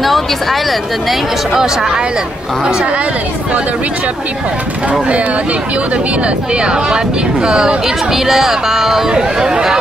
You know this island, the name is Ersha Island. Uh-huh. Ersha Island is for the richer people. Okay. Uh, they build the villas there. One, uh, each villa about uh, how much dollar?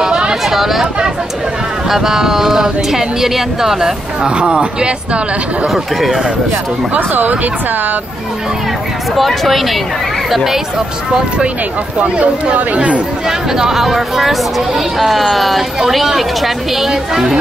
About 10 million dollar. Uh-huh. US dollar. Okay, yeah, that's Yeah. too much. Also, it's a mm, sport training, the Yeah. base of sport training of Guangdong province. You know, our first uh, Olympic champion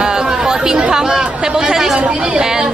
uh, for ping pong, table tennis, and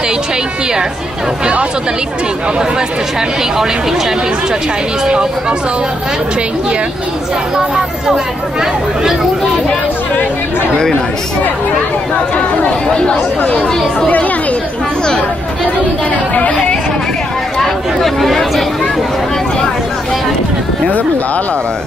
they train here. And also the lifting of the first champion, Olympic champion, Chinese also train here. 漂亮嘅景色。 यहाँ सब लाल आ रहा है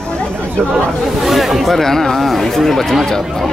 ऊपर है ना हाँ उसी से बचना चाहता हूँ